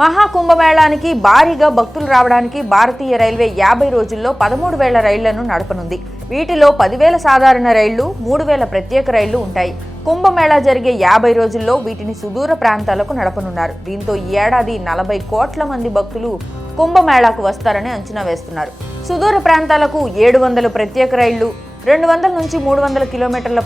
మహాకుంభమేళానికి భారీగా భక్తులు రావడానికి భారతీయ రైల్వే యాభై రోజుల్లో పదమూడు వేల రైళ్ళను నడపనుంది. వీటిలో పదివేల సాధారణ రైళ్ళు మూడు వేల ప్రత్యేక రైళ్ళు ఉంటాయి. కుంభమేళా జరిగే యాభై రోజుల్లో వీటిని సుదూర ప్రాంతాలకు నడపనున్నారు. దీంతో ఈ ఏడాది నలభై కోట్ల మంది భక్తులు కుంభమేళాకు వస్తారని అంచనా వేస్తున్నారు. సుదూర ప్రాంతాలకు ఏడు వందల ప్రత్యేక రైళ్ళు రెండు వందల నుంచి మూడు వందల కిలోమీటర్ల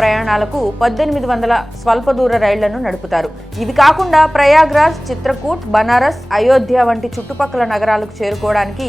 ప్రయాణాలకు పద్దెనిమిది వందల స్వల్ప దూర రైళ్ళను నడుపుతారు. ఇవి కాకుండా ప్రయాగ్రాజ్ చిత్రకూట్ బనారస్ అయోధ్య వంటి చుట్టుపక్కల నగరాలకు చేరుకోవడానికి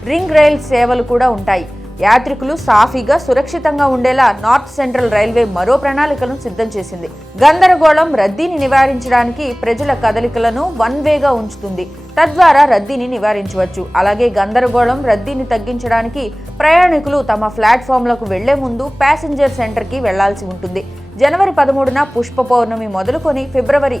రింగ్ రైల్ సేవలు కూడా ఉంటాయి. యాత్రికులు సాఫీగా సురక్షితంగా ఉండేలా నార్త్ సెంట్రల్ రైల్వే మరో ప్రణాళికలను సిద్ధం చేసింది. గందరగోళం రద్దీని నివారించడానికి ప్రజల కదలికలను వన్ వేగా ఉంచుతుంది. తద్వారా రద్దీని నివారించవచ్చు. అలాగే గందరగోళం రద్దీని తగ్గించడానికి ప్రయాణికులు తమ ప్లాట్ఫామ్లకు వెళ్ళే ముందు ప్యాసింజర్ సెంటర్కి వెళ్ళాల్సి ఉంటుంది. జనవరి పదమూడున పుష్ప పౌర్ణమి మొదలుకొని ఫిబ్రవరి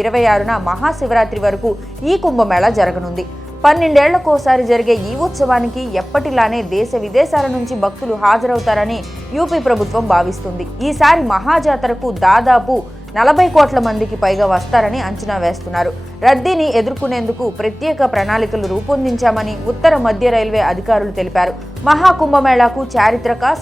ఇరవై ఆరున మహాశివరాత్రి వరకు ఈ కుంభమేళా జరగనుంది. పన్నెండేళ్ళకోసారి జరిగే ఈ ఉత్సవానికి ఎప్పటిలానే దేశ విదేశాల నుంచి భక్తులు హాజరవుతారని యూపీ ప్రభుత్వం భావిస్తుంది. ఈసారి మహాజాతరకు దాదాపు నలభై కోట్ల మందికి పైగా వస్తారని అంచనా వేస్తున్నారు. రద్దీని ఎదుర్కొనేందుకు ప్రత్యేక ప్రణాళికలు రూపొందించామని ఉత్తర మధ్య రైల్వే అధికారులు తెలిపారు. మహాకుంభమేళాకు చారిత్రక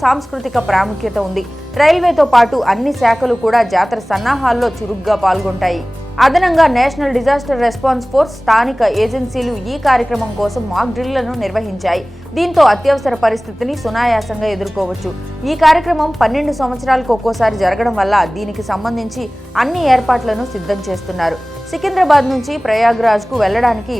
సాంస్కృతిక ప్రాముఖ్యత ఉంది. రైల్వేతో పాటు అన్ని శాఖలు కూడా జాతర సన్నాహాల్లో చురుగ్గా పాల్గొంటాయి. అదనంగా నేషనల్ డిజాస్టర్ రెస్పాన్స్ ఫోర్స్ స్థానిక ఏజెన్సీలు ఈ కార్యక్రమం కోసం మాక్ డ్రిల్లను నిర్వహించాయి. దీంతో అత్యవసర పరిస్థితిని సునాయాసంగా ఎదుర్కోవచ్చు. ఈ కార్యక్రమం పన్నెండు సంవత్సరాలకు ఒక్కోసారి జరగడం వల్ల దీనికి సంబంధించి అన్ని ఏర్పాట్లను సిద్ధం చేస్తున్నారు. సికింద్రాబాద్ నుంచి ప్రయాగ్రాజ్కు వెళ్ళడానికి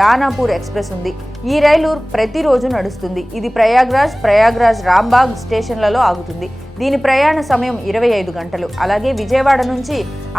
దానాపూర్ ఎక్స్ప్రెస్ ఉంది. ఈ రైలు ప్రతిరోజు నడుస్తుంది. ఇది ప్రయాగ్రాజ్ ప్రయాగ్రాజ్ రాంబాగ్ స్టేషన్లలో ఆగుతుంది. దీని ప్రయాణ సమయం ఇరవై ఐదు గంటలు. అలాగే విజయవాడ నుంచి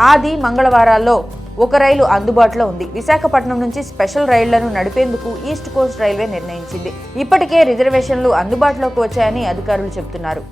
ఆది మంగళవారాల్లో ఒక రైలు అందుబాటులో ఉంది. విశాఖపట్నం నుంచి స్పెషల్ రైళ్ళను నడిపేందుకు ఈస్ట్ కోస్ట్ రైల్వే నిర్ణయించింది. ఇప్పటికే రిజర్వేషన్లు అందుబాటులోకి వచ్చాయని అధికారులు చెబుతున్నారు.